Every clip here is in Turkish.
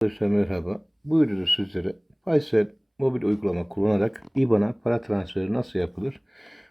Arkadaşlar merhaba. Bu videoda sizlere Paysel mobil uygulama kullanarak IBAN'a para transferi nasıl yapılır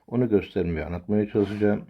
onu göstermeye anlatmaya çalışacağım.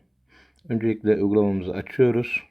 Öncelikle uygulamamızı açıyoruz.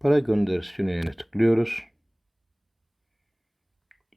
Para gönder seçeneğine tıklıyoruz.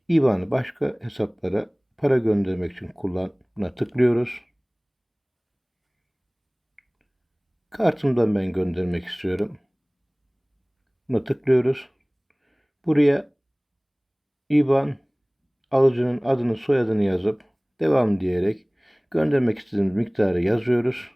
IBAN'ı başka hesaplara para göndermek için kullan buna tıklıyoruz. Kartımdan ben göndermek istiyorum. Buna tıklıyoruz. Buraya IBAN alıcının adını soyadını yazıp devam diyerek göndermek istediğimiz miktarı yazıyoruz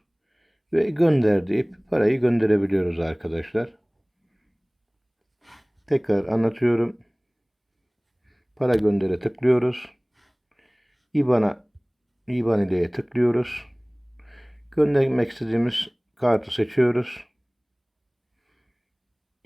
ve gönder deyip parayı gönderebiliyoruz arkadaşlar. Tekrar anlatıyorum. Para göndere tıklıyoruz. IBAN'a IBAN ileye tıklıyoruz. Göndermek istediğimiz kartı seçiyoruz.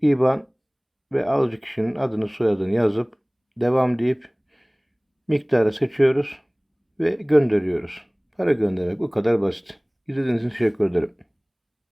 IBAN ve alıcı kişinin adını soyadını yazıp devam deyip miktarı seçiyoruz ve gönderiyoruz. Para göndermek bu kadar basit. İzlediğiniz için teşekkür ederim.